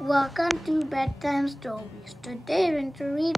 Welcome to Bedtime Stories. Today we're going to read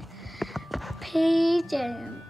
PJ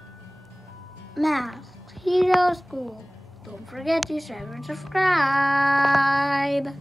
Masks Hero School. Don't forget to share and subscribe.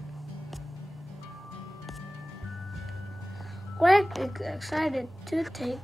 Greg is excited to take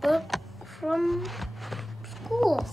book from school.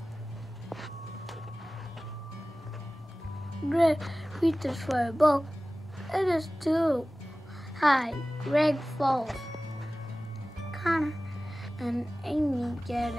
Greg reaches for a book. It is too high. Greg falls. Connor and Amy get.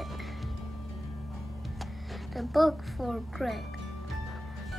The book for Greg.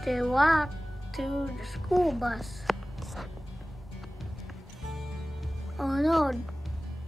They walk to the school bus. Oh no,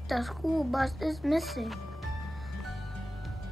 the school bus is missing.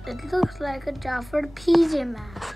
It looks like a job for the PJ Masks.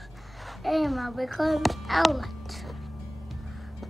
Emma becomes Owlet.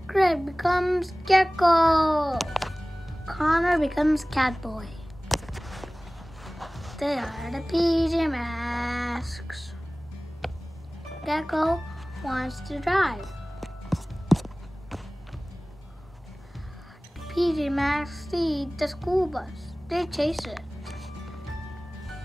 Greg becomes Gekko. Connor becomes Catboy. They are the PJ Masks. Gekko wants to drive. PJ Masks see the school bus. They chase it.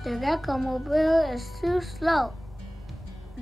The Gekko mobile is too slow.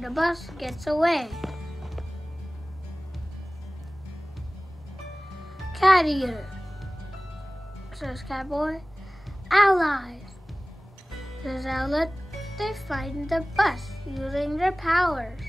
The bus gets away. Cat eater, says Catboy. Allies, says. They find the bus using their powers.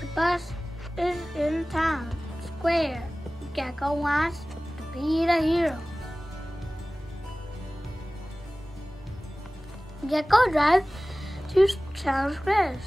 The bus is in town square. Gekko wants to be the hero. Gekko drives to town squares.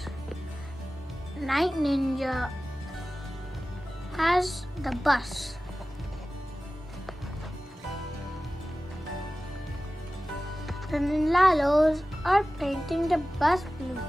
Night Ninja has the bus. The Ninjalos are painting the bus blue.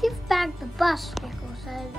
Give back the bus, Gekko says.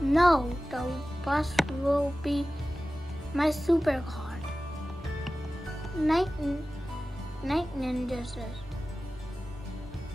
No, the bus will be my supercar. Night, Night Ninja says.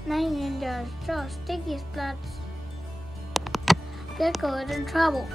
Night Ninja throws sticky splats. Gekko is in trouble.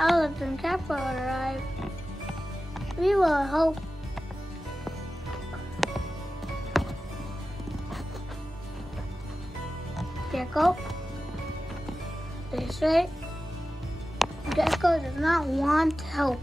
Owlet and Kappa arrive. We will help. Gekko. They say Gekko does not want help.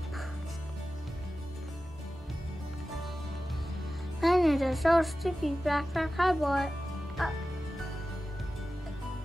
It is so sticky backpack high boy. Uh,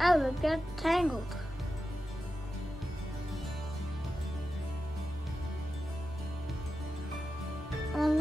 I would get tangled.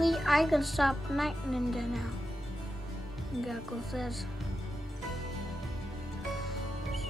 Only I can stop Night Ninja now. Gekko says.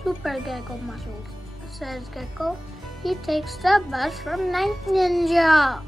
Super Gekko muscles, says Gekko. He takes the bus from Night Ninja.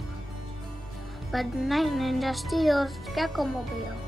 But Night Ninja steals Gekko Mobile.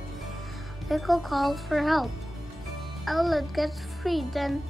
Gekko calls for help. Owlet gets free, then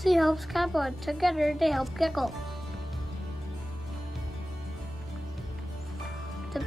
she helps Kappa. Together they help Gekko. The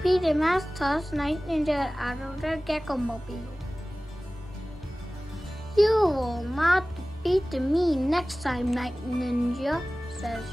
toss Night Ninja out of their Gekko Mobile. You will not beat me next time, Night Ninja, says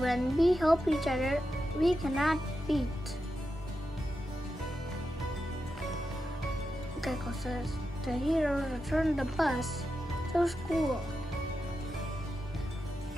When we help each other, we cannot beat. Gekko says, the heroes return the bus to school.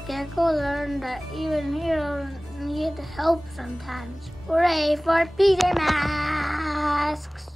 Gekko learned that even heroes need help sometimes. Hooray for PJ Masks!